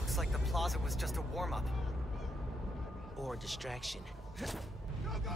Looks like the plaza was just a warm-up. Or a distraction. Go, go,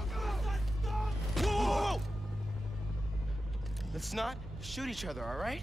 go! Whoa! Let's not shoot each other, alright?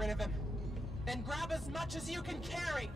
rid of him. Then grab as much as you can carry.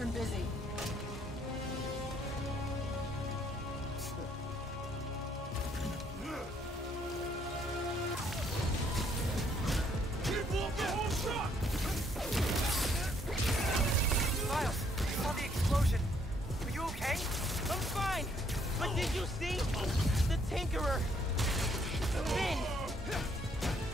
been busy.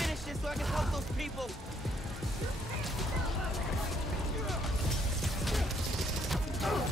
finish this so I can help those people.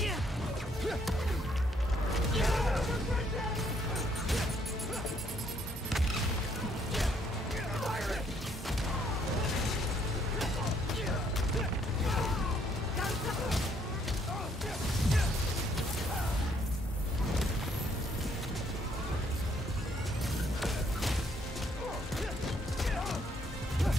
Yeah.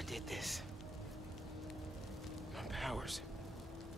I did this. My powers.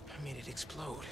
I made it explode.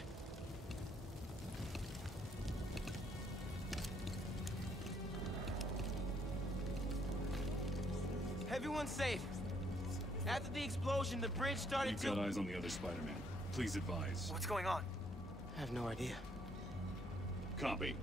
Everyone's safe. After the explosion, the bridge started You've to... got eyes on the other Spider-Man. Please advise. What's going on? I have no idea. Copy.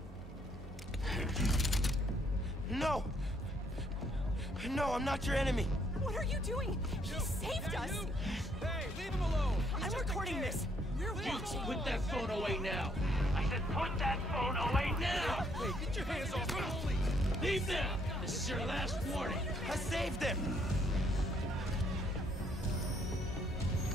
No! No, I'm not your enemy. What are you doing? He saved us! Hey, leave him alone! I'm recording this. We're watching. Put that phone away now. I said put that phone away now. Hey, get your hands off me! Leave now. This is your last warning. I saved him!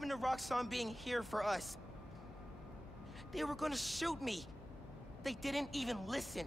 Happened to Roxxon being here for us? They were gonna shoot me. They didn't even listen.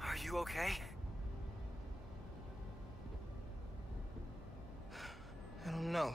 Are you okay? I don't know.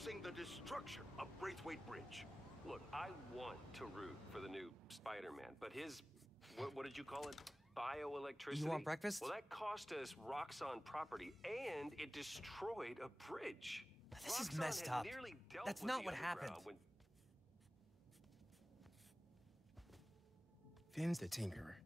Discussing the destruction of Braithwaite Bridge. Look, I want to root for the new Spider-Man, but his, what, what did you call it? Bioelectricity? You want breakfast? Well, that cost us Roxxon property, and it destroyed a bridge. This is messed up. nearly dealt That's with not the what happened. When... Finn's the Tinkerer.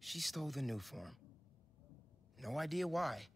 She stole the Nuform. No idea why.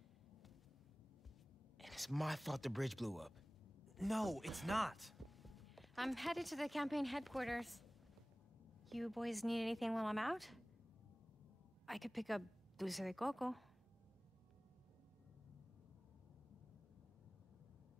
And it's my fault the bridge blew up. No, it's not. I'm headed to the campaign headquarters. You boys need anything while I'm out? I could pick up dulce de coco.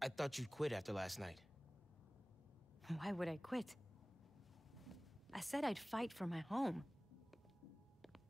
I thought you'd quit after last night. Why would I quit? I said I'd fight for my home.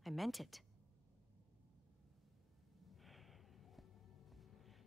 I meant it.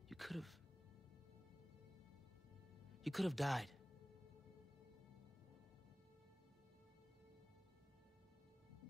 You could have. You could have died.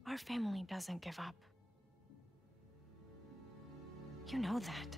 Our family doesn't give up. You know that.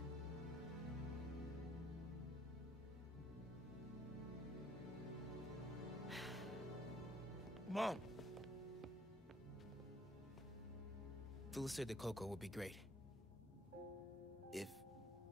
Mom! Dulce de coco would be great. If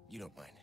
you don't mind.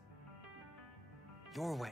Your way.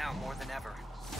Now more than ever.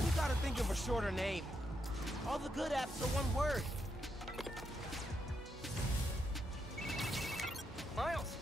You gotta think of a shorter name. All the good apps are one word. Miles!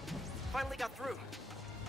Finally got through.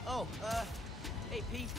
Oh, uh, hey Pete,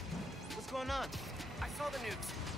what's going on? I saw the news.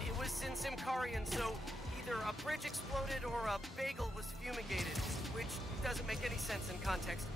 It was in Symkarian, so either a bridge exploded or a bagel was fumigated, which doesn't make any sense in context.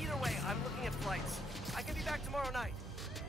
Either way, I'm looking at flights. I can be back tomorrow night.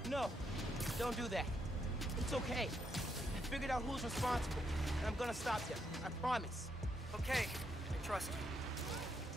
No, don't do that. It's okay. I figured out who's responsible, and I'm gonna stop them. I promise. Okay, I trust you.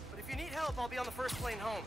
But if you need help, I'll be on the first plane home.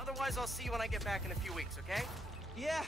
Otherwise, I'll see you when I get back in a few weeks, okay? Yeah,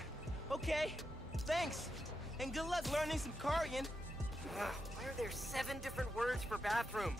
okay. Thanks. And good luck learning Symkarian. Ah, why are there seven different words for bathroom?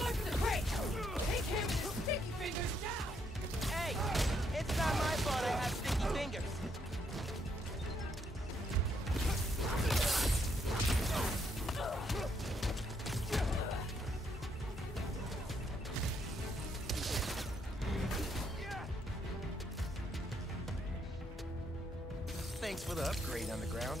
Thanks for the upgrade, Underground.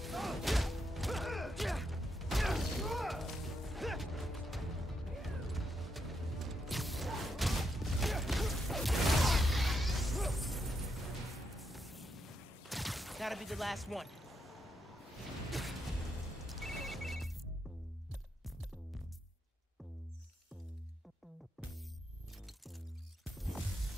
That'll be the last one.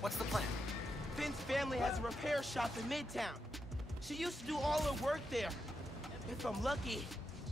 What's the plan? Finn's family has a repair shop in Midtown. She used to do all her work there. If I'm lucky,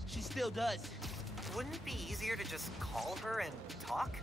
she still does. Wouldn't it be easier to just call her and talk?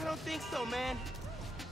I don't think so, man.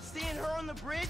Seeing her on the bridge,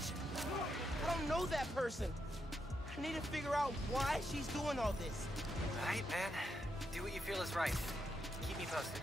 I don't know that person. I need to figure out why she's doing all this. Alright, man. Do what you feel is right. Keep me posted.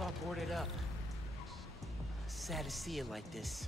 All boarded up. Sad to see it like this.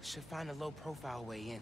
Should find a low-profile way in.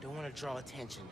Don't want to draw attention.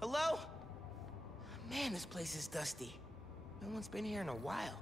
Hello? Man, this place is dusty. No one's been here in a while.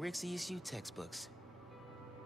Rick's ESU textbooks.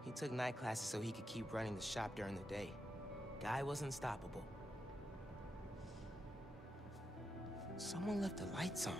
He took night classes so he could keep running the shop during the day. Guy was unstoppable. Someone left the lights on.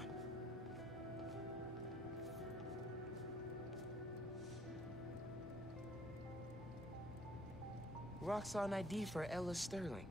Roxxon ID for Ella Sterling.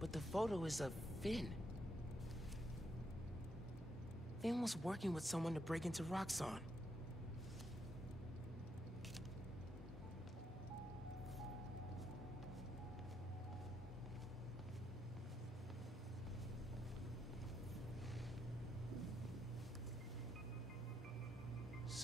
But the photo is of Finn. Finn was working with someone to break into Roxxon.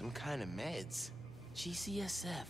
Some kind of meds. GCSF.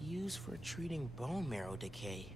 Used for treating bone marrow decay.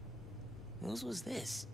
Whose was this?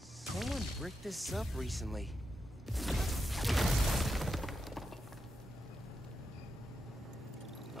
Someone bricked this up recently.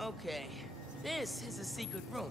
Okay, this is a secret room.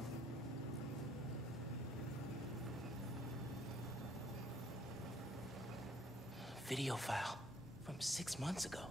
Video file from six months ago.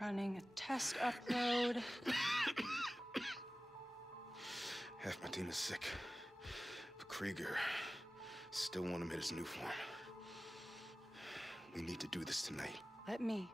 Running a test upload. Half my team is sick. But Krieger still want him in his new form. We need to do this tonight. Let me.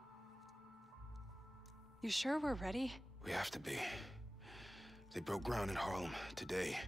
You sure we're ready? We have to be. They broke ground in Harlem today,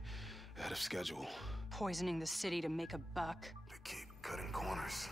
ahead of schedule. Poisoning the city to make a buck. They keep cutting corners,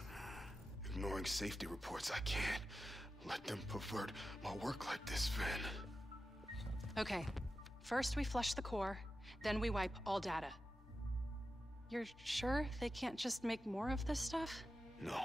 ignoring safety reports. I can't let them pervert my work like this, Finn. Okay. First we flush the core, then we wipe all data. You're sure they can't just make more of this stuff? No.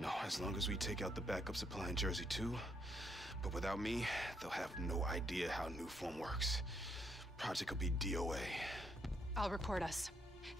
No, as long as we take out the backup supply in Jersey too. But without me, they'll have no idea how Nuform works. Project will be DOA. I'll report us.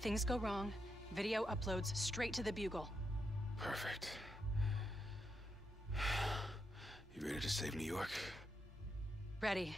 Things go wrong, video uploads straight to the Bugle. Perfect. You ready to save New York? Ready.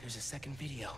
There's a second video.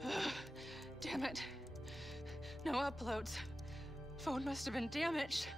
Damn it. No uploads. Phone must have been damaged.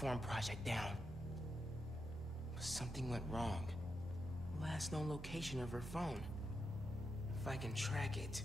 Shut the Nuform project down. But something went wrong. Last known location of her phone. If I can track it.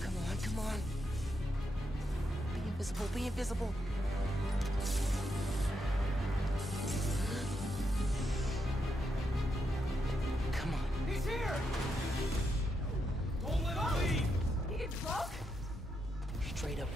Come on, come on. Be invisible, be invisible.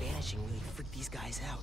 Vanishing really freaked these guys out.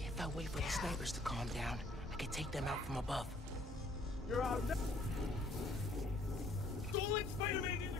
If I wait for the snipers to calm down, I can take them out from above. You're out now! Don't let Spider-Man in the...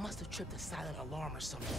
Must have tripped a silent alarm or something.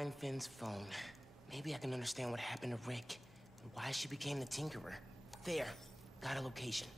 Find Finn's phone, maybe I can understand what happened to Rick and why she became the Tinkerer. There, got a location.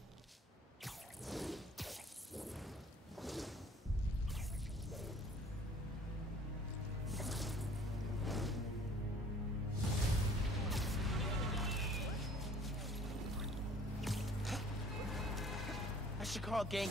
I should call Ganke.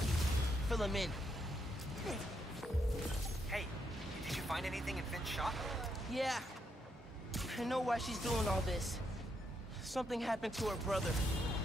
Fill him in. She's doing all this. Something happened to her brother.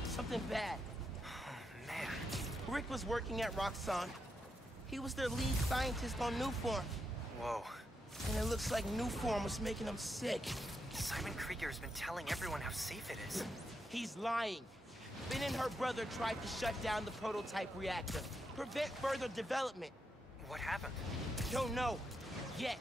Something bad. Man, Rick was working at Roxxon. He was their lead scientist on Nuform. whoa. And it looks like Nuform was making him sick. Simon Krieger's been telling everyone how safe it is. He's lying. Finn and her brother tried to shut down the prototype reactor. Prevent further development. What happened? Don't know. Yet.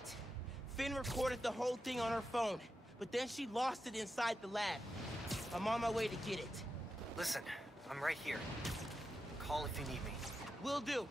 Finn recorded the whole thing on her phone. But then she lost it inside the lab. I'm on my way to get it. Listen, I'm right here. Call if you need me. Will do.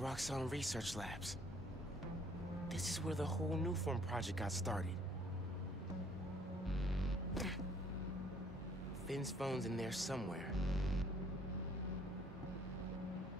Roxxon Research Labs. This is where the whole Nuform project got started. Finn's phone's in there somewhere.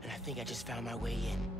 And I think I just found my way in.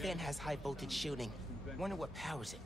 Vent has high voltage shooting. Wonder what powers it.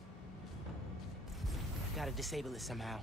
Gotta disable it somehow.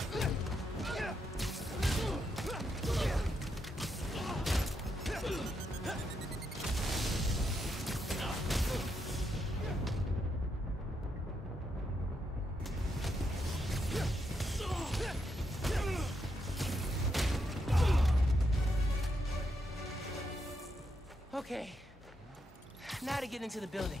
Into the building.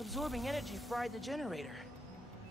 Absorbing energy fried the generator.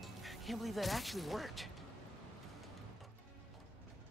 I can't believe that actually worked.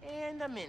And I'm in.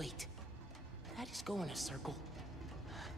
Wait, that is go in a circle.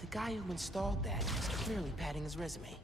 The guy who installed that is clearly padding his resume.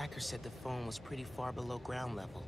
Tracker said the phone was pretty far below ground level.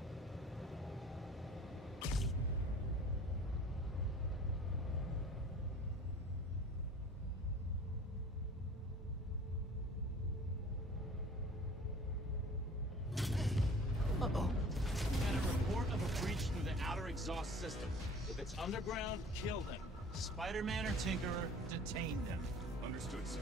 exhaust system. If it's underground, kill them. Spider-Man or Tinkerer, detain them. Understood, sir.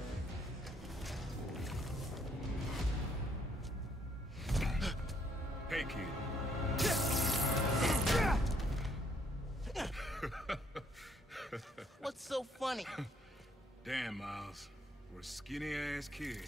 Funny? Damn, Miles. For a skinny-ass kid,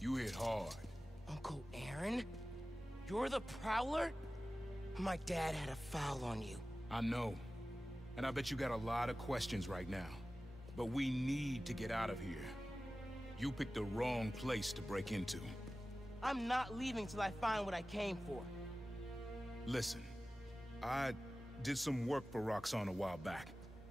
you hit hard. Uncle Aaron? You're the Prowler? My dad had a foul on you. I know. And I bet you got a lot of questions right now. But we need to get out of here. You picked the wrong place to break into. I'm not leaving till I find what I came for. Listen, I did some work for Roxxon a while back.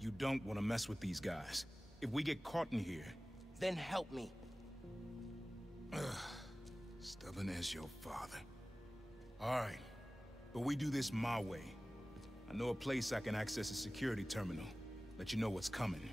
You don't want to mess with these guys. If we get caught in here... Then help me. Stubborn as your father. All right, but we do this my way. I know a place I can access a security terminal. Let you know what's coming.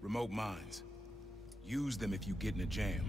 Remote mines. Use them if you get in a jam.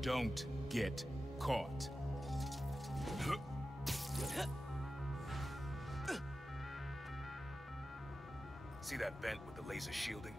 Don't get caught. See that vent with the laser shielding?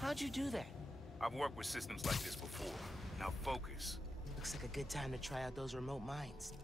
How'd you do that? I've worked with systems like this before. Now focus. Looks like a good time to try out those remote mines.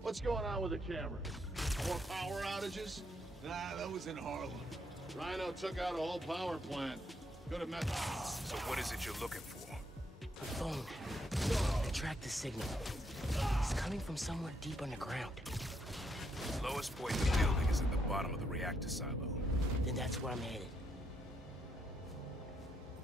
What's going on with the cameras? More power outages? Nah, that was in Harlem. Rhino took out a whole power plant. Could have met. So what is it you're looking for? A phone. I tracked the signal. It's coming from somewhere deep underground. Lowest point in the building is at the bottom of the reactor silo. Then that's where I'm headed.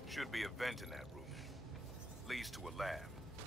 Should be a vent in that room. Leads to a lab,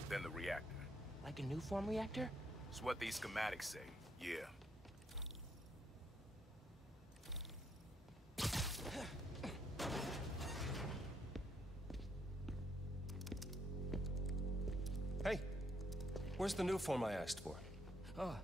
then the reactor. Like a Nuform reactor? It's what these schematics say, yeah. Hey, where's the Nuform I asked for? Oh,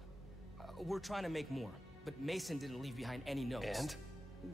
we're trying to make more, but Mason didn't leave behind any notes. And?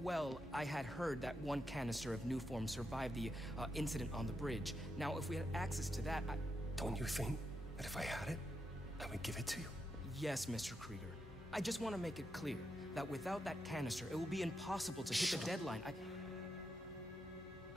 Well, I had heard that one canister of Nuform survived the uh, incident on the bridge. Now, if we had access to that, I... Don't you think that if I had it, I would give it to you? Yes, Mr. Krieger. I just want to make it clear that without that canister, it will be impossible to hit the deadline. I...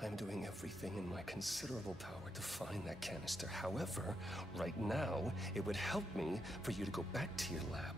I'm doing everything in my considerable power to find that canister. However, right now, it would help me for you to go back to your lab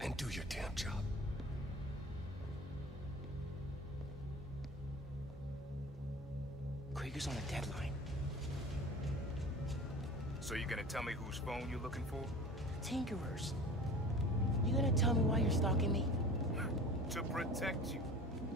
and do your damn job. Krieger's on a deadline. So you're gonna tell me whose phone you're looking for? Tinkerers. You gonna tell me why you're stalking me? to protect you.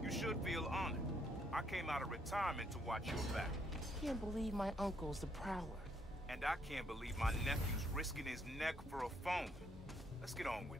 You should feel honored. I came out of retirement to watch your back. Can't believe my uncle's the Prowler. And I can't believe my nephew's risking his neck for a phone. Let's get on with it.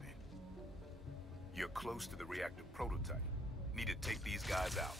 You're close to the reactor prototype. Need to take these guys out.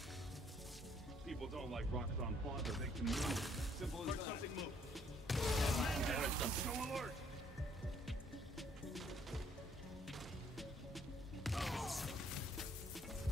People don't like Roxxon Plaza. They can move. Simple as that. something move. No alert! Oh.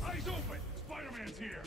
Eyes open! Spider-Man's here!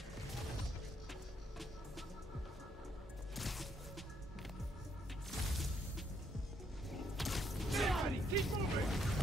Keep moving!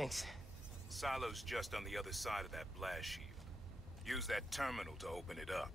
Thanks. Silo's just on the other side of that blast shield. Use that terminal to open it up.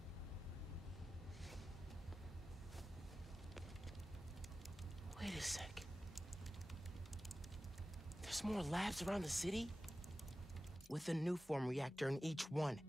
Wait a sec. There's more labs around the city? With a Nuform reactor in each one.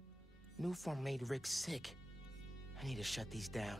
Nuform made Rick sick. I need to shut these down.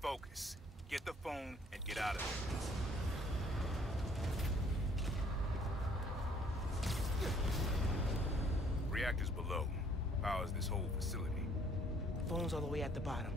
Focus. Get the phone and get out of there. Reactors below. Powers this whole facility. Phone's all the way at the bottom.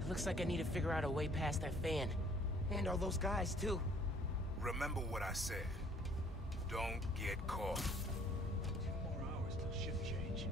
It looks like I need to figure out a way past that fan. And all those guys, too. Remember what I said. Don't get caught. Two more hours till shift change.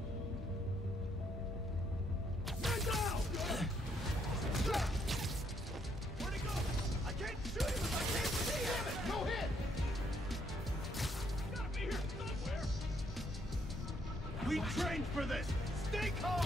Hands We for this! Stay calm!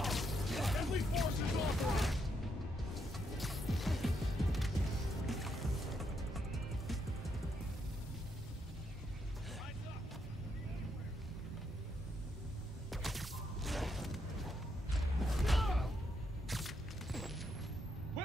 Deadly forces operate!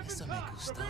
Eso me gustó.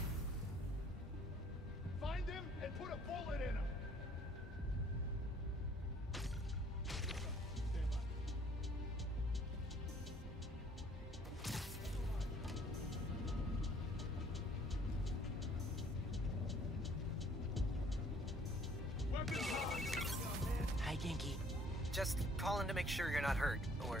Make sure you're not hurt, or,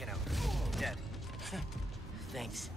you know, dead. Thanks.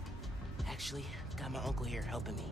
Actually, got my uncle here helping me.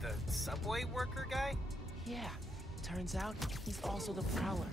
The subway worker guy? Yeah. Turns out he's also the Prowler.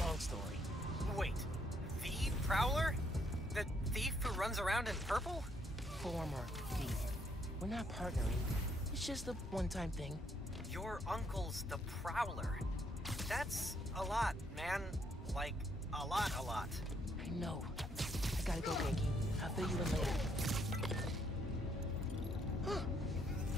Long story. Wait, the Prowler? The thief who runs around in purple? Former thief. We're not partnering. It's just a one-time thing. Your uncle's the Prowler. That's a lot, man. Like, a lot, a lot. I know. I gotta go, Ganke. I'll fill you in later.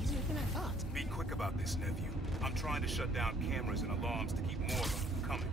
Easier than I thought. Be quick about this, nephew. I'm trying to shut down cameras and alarms to keep more of them from coming.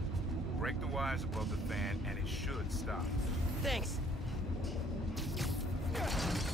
Break the wires above the fan and it should stop. Thanks.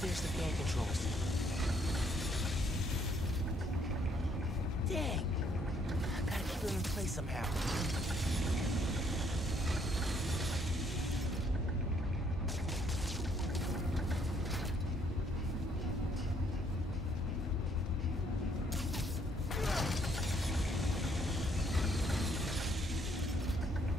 There's the fan controls. Dang. Gotta keep them in place somehow.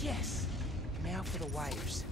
Yes. Now for the wires.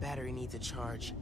Battery needs a charge.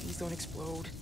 Please don't explode.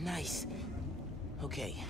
Nice. Okay.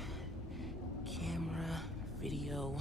Camera, video.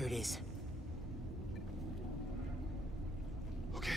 Here it is. Okay.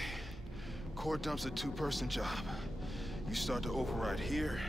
Core dump's a two-person job. You start to override here,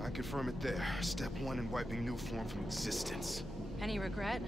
I confirm it there. Step one in wiping Nuform from existence. Any regret?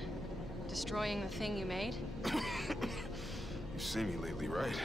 Destroying the thing you made? You've seen me lately, right?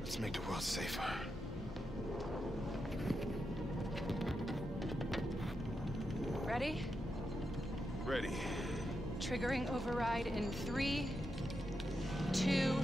Let's make the world safer. Ready? Ready. Triggering override in three, two.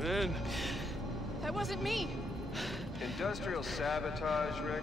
Man. That wasn't me. Industrial sabotage, Rick?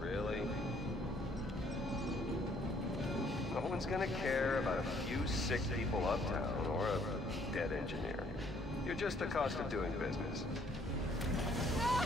Really? No one's gonna care about a few sick people uptown or a dead engineer. You're just the cost of doing business. No!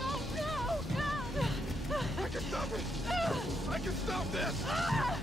No, no, no! I can stop it! I can stop this! Ah!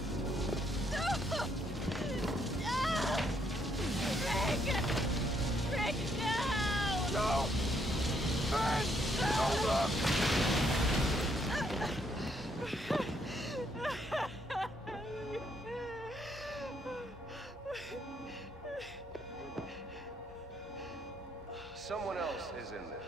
Someone else is in there.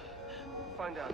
Find out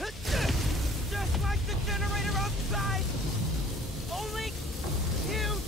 Just like the generator outside! Only huge!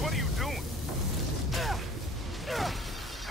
What are you doing?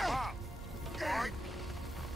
Mom! Alright?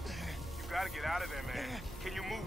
You gotta get out of there, man. Can you move?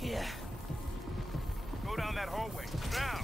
Yeah. Go down that hallway. Now!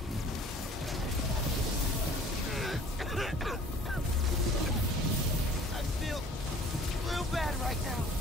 I feel real bad right now.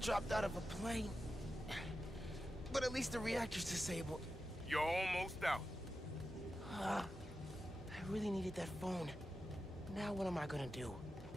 Dropped out of a plane. But at least the reactor's disabled. You're almost out. Ah, I really needed that phone. Now what am I gonna do?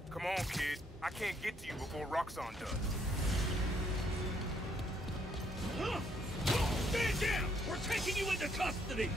Come on, kid. I can't get to you before Roxxon does. Stand down! We're taking you into custody!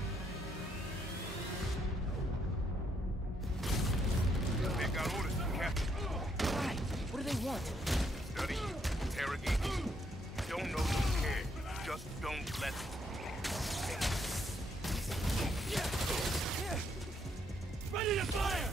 They got orders from Captain. Why? What do they want? Study interrogate. Don't know, don't care. Just don't let them. Ready to fire!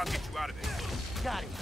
I'll get you out of there. Got it.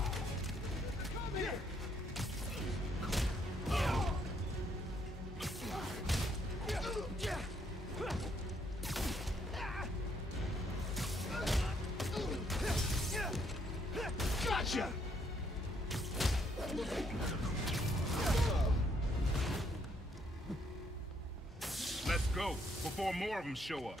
More of them show up.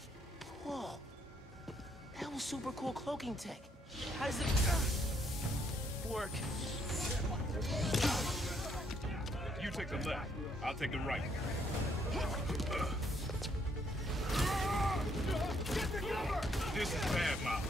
Whoa. That was super cool cloaking tech. How does it work? You take the left. I'll take the right. This is bad, Miles.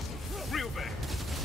Real bad.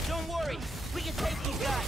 Don't worry. We can take these guys.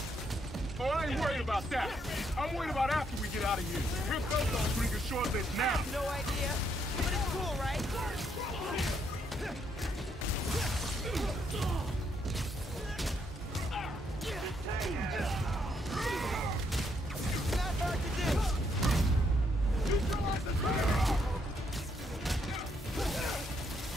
Oh, I ain't worried about that. I'm worried about after we get out of here. We're both on bring a short list now. No idea.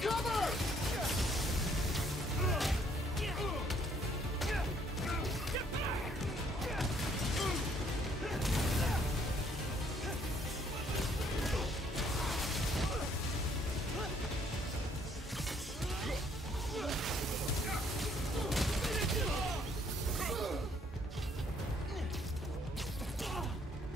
Cover!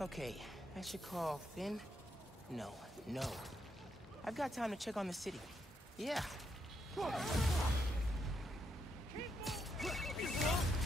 Okay, I should call Finn. No, no. I've got time to check on the city. Yeah.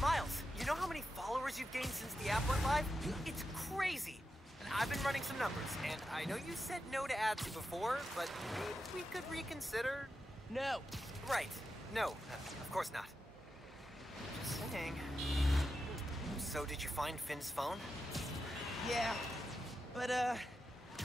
Miles, you know how many followers you've gained since the app went live? It's crazy. And I've been running some numbers, and I know you said no to ads before, but maybe we could reconsider. No. Right. No, uh, of course not. Just saying. So did you find Finn's phone? Yeah, but, uh,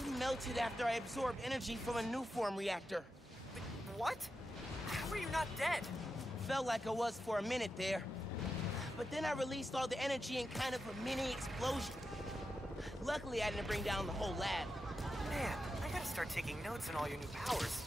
he melted after I absorbed energy from a Nuform reactor. What? How are you not dead? Felt like I was for a minute there. But then I released all the energy in kind of a mini explosion. Luckily, I didn't bring down the whole lab. Man, I gotta start taking notes on all your new powers.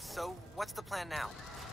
So, what's the plan now?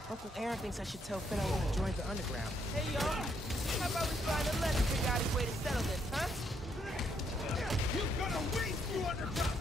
Uncle Aaron thinks I should tell Finn I want to join the Underground. Hey, y'all. How about we find a letter figure out his way to settle this, huh? You gonna wait through underground!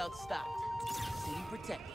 Side shootout stopped. City protected.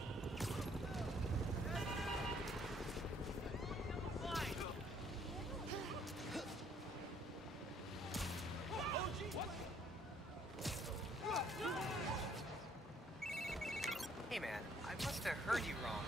Hey man, I must have heard you wrong.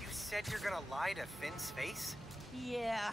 You said you're gonna lie to Finn's face? Yeah,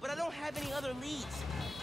but I don't have any other leads.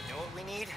You know what we need?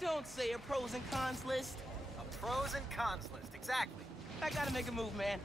Don't say a pros and cons list. A pros and cons list, exactly. I gotta make a move, man.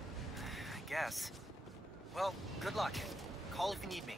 I guess. Well, good luck. Call if you need me.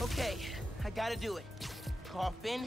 Okay, I gotta do it. Call Finn,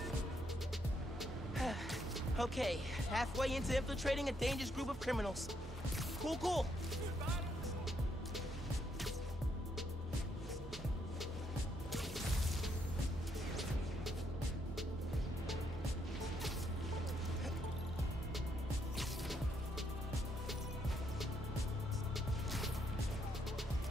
Okay, halfway into infiltrating a dangerous group of criminals. Cool, cool.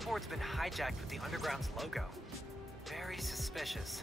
Billboard's been hijacked with the Underground's logo. Very suspicious.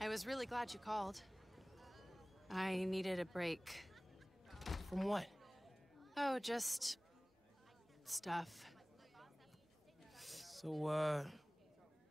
I was really glad you called. I needed a break. From what? Oh, just. stuff. So, uh,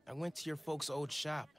I went to your folks' old shop.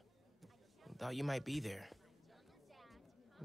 Thought you might be there.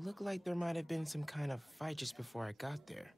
Looked like there might have been some kind of fight just before I got there.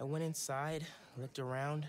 I went inside, looked around,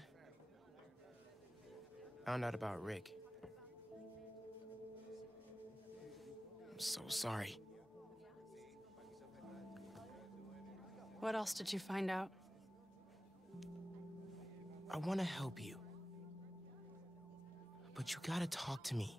found out about Rick. I'm so sorry. What else did you find out? I want to help you. But you gotta talk to me.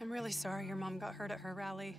I'm really sorry your mom got hurt at her rally.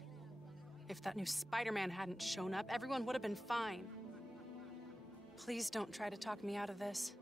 If that new Spider Man hadn't shown up, everyone would have been fine. Please don't try to talk me out of this.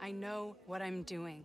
I know what I'm doing.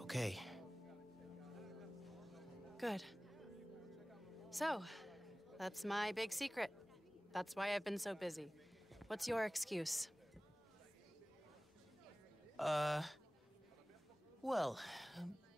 Okay. Good. So, that's my big secret. That's why I've been so busy. What's your excuse? Uh. Well,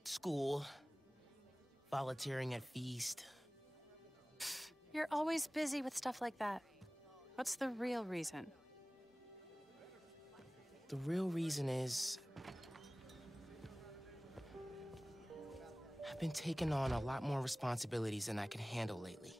school, volunteering at Feast. You're always busy with stuff like that. What's the real reason? The real reason is. I've been taking on a lot more responsibilities than I can handle lately.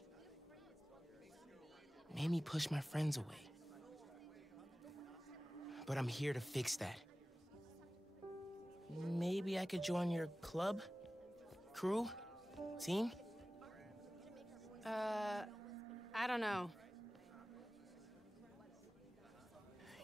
Made me push my friends away. But I'm here to fix that. Maybe I could join your club? Crew? Team? Uh, I don't know.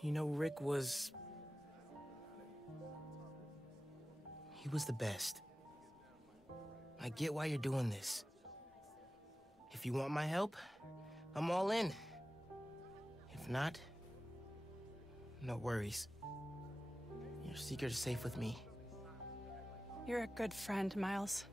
You know, Rick was. He was the best. I get why you're doing this. If you want my help, I'm all in. If not, no worries. Your secret is safe with me. You're a good friend, Miles.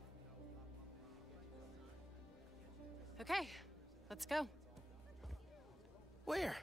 Okay, let's go. Where?